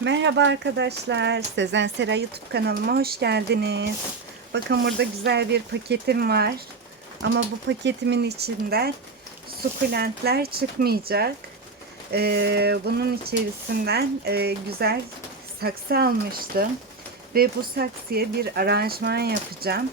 Merhaba arkadaşlar. Sezen Sera YouTube kanalıma hoş geldiniz. Bakın burada güzel bir paketim var. Ama bu paketimin içinden sukulentler çıkmayacak. Ee, bunun içerisinden e, güzel saksı almıştım. Ve bu saksıya bir aranjman yapacağım.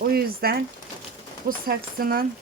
O yüzden bu saksının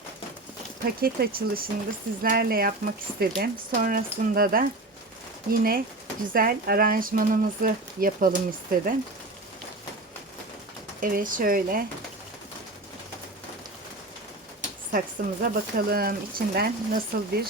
paket açılışını da sizlerle yapmak istedim. Sonrasında da yine güzel aranjmanımızı yapalım istedim. Evet şöyle saksımıza bakalım. İçinden nasıl bir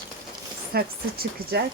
saksı çıkacak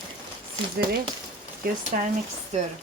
sizlere göstermek istiyorum.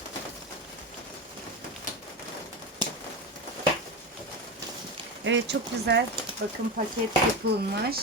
Evet çok güzel. Bakın paket yapılmış.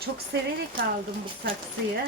Çok severek aldım bu saksıyı.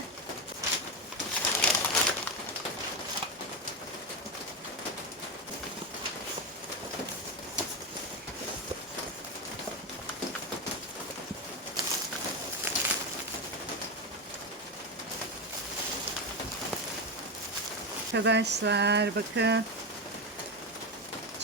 Arkadaşlar bakın.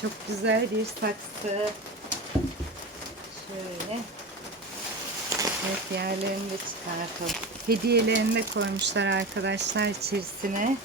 Çok güzel bir saksı. Şöyle. Evet diğerlerini de çıkartalım. Hediyelerini de koymuşlar arkadaşlar içerisine.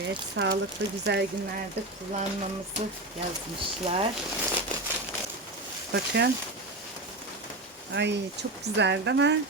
Evet sağlıklı güzel günlerde kullanmamızı yazmışlar. Bakın. Ay çok güzel değil mi?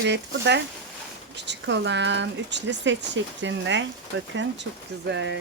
Evet bu da küçük olan üçlü set şeklinde. Bakın çok güzel.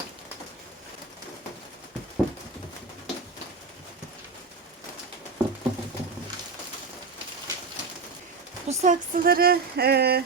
Bu saksıları e,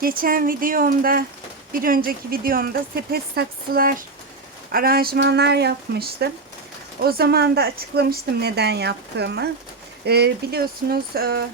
geçen videomda bir önceki videomda sepet saksılar aranjmanlar yapmıştım. O zaman da açıklamıştım neden yaptığımı. E, biliyorsunuz e,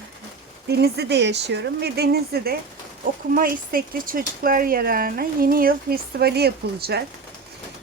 Denizli'de yaşıyorum ve Denizli'de okuma istekli çocuklar yararına yeni yıl festivali yapılacak.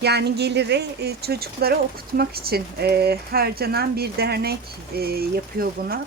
Yani geliri e, çocuklara okutmak için e, harcanan bir dernek e, yapıyor bunu.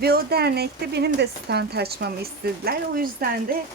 Ve o dernekte benim de stand açmamı istediler. O yüzden de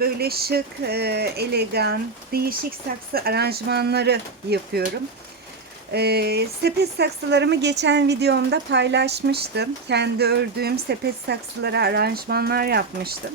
böyle şık, elegan, değişik saksı aranjmanları yapıyorum. E, sepet saksılarımı geçen videomda paylaşmıştım. Kendi ördüğüm sepet saksılara aranjmanlar yapmıştım.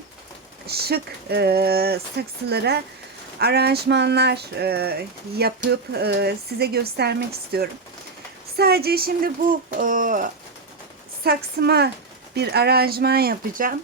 Şık e, saksılara aranjmanlar e, yapıp e, size göstermek istiyorum. Sadece şimdi bu e, saksıma bir aranjman yapacağım.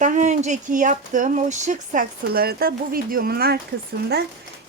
Daha önceki yaptığım o şık saksıları da bu videomun arkasında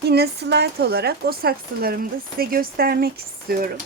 yine slide olarak o saksılarımı da size göstermek istiyorum.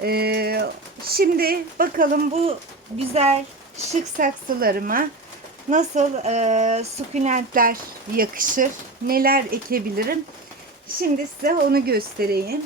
Ee, şimdi bakalım bu güzel şık saksılarıma nasıl e, sukulentler yakışır, neler ekebilirim. Şimdi size onu göstereyim.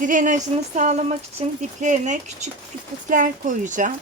Drenajını sağlamak için diplerine küçük küpükler koyacağım.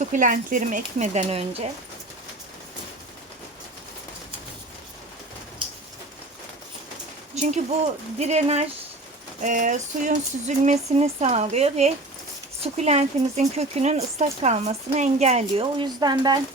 Sukulentlerimi ekmeden önce. Çünkü bu drenaj e, suyun süzülmesini sağlıyor ve sukulentimizin kökünün ıslak kalmasını engelliyor. O yüzden ben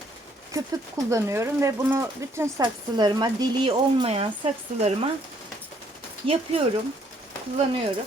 köpük kullanıyorum ve bunu bütün saksılarıma, deliği olmayan saksılarıma yapıyorum kullanıyorum.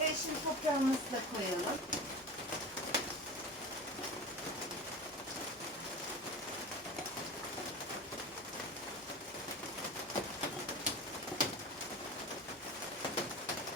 Evet şimdi toprağımızı da koyalım.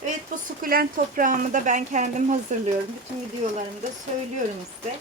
Evet bu sukulent toprağımı da ben kendim hazırlıyorum. Bütün videolarımda söylüyorum size.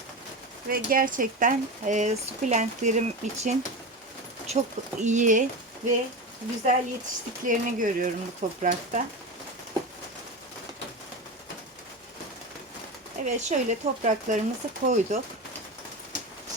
Ve gerçekten e, sukulentlerim için çok iyi ve güzel yetiştiklerini görüyorum bu toprakta. Evet şöyle topraklarımızı koyduk.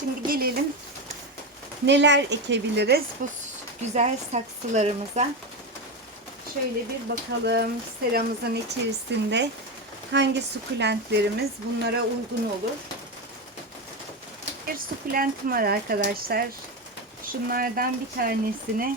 Şimdi gelelim neler ekebiliriz bu güzel saksılarımıza. Şöyle bir bakalım seramızın içerisinde hangi sukulentlerimiz bunlara uygun olur. Bir sukulentim var arkadaşlar. Şunlardan bir tanesini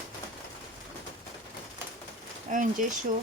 önce şu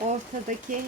ortadaki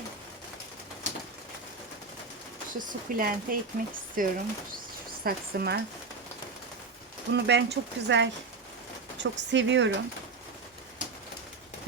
şu sukulente ekmek istiyorum şu saksıma. Bunu ben çok güzel, çok seviyorum.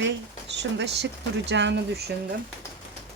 Ve şunda şık duracağını düşündüm.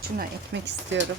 Şuna ekmek istiyorum.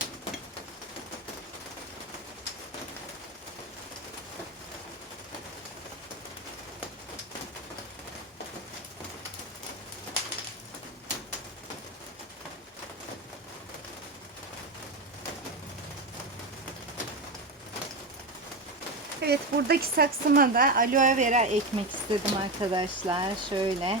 Evet buradaki saksıma da aloe vera ekmek istedim arkadaşlar. Şöyle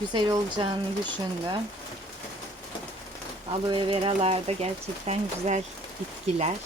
güzel olacağını düşündüm. Aloe veralar da gerçekten güzel bitkiler.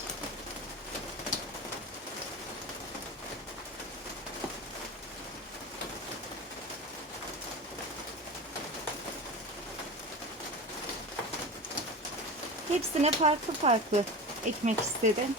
Hepsine farklı farklı ekmek istedim.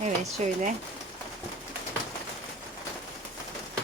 Evet şöyle.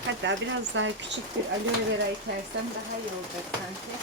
Hatta biraz daha küçük bir aloe vera ekersem daha iyi olacak sanki.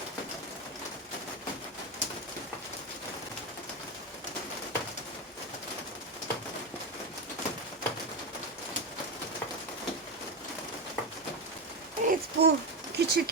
Evet bu küçük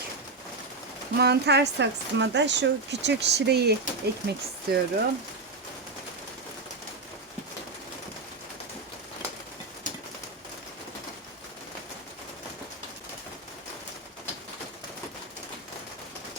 mantar saksıma da şu küçük şireyi ekmek istiyorum.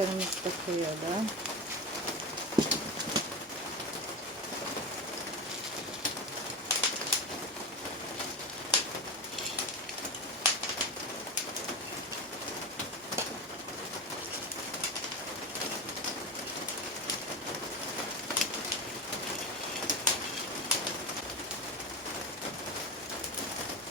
Sarımızı da koyalım.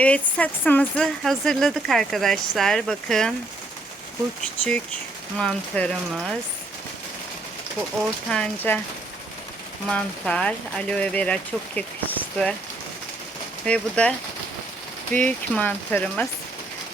Evet saksımızı hazırladık arkadaşlar. Bakın bu küçük mantarımız. Bu ortanca mantar. Aloe vera çok yakıştı. Ve bu da büyük mantarımız.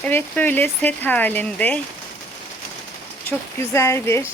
Evet böyle set halinde çok güzel bir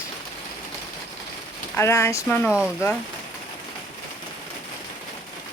aranjman oldu.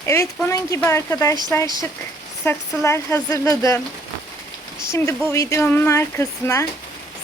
Evet bunun gibi arkadaşlar şık saksılar hazırladım. Şimdi bu videomun arkasına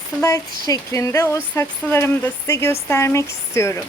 slide şeklinde o saksılarımı da size göstermek istiyorum.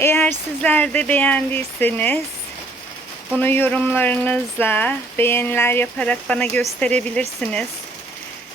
Eğer sizler de beğendiyseniz bunu yorumlarınızla beğeniler yaparak bana gösterebilirsiniz.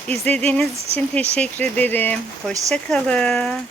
İzlediğiniz için teşekkür ederim. Hoşçakalın.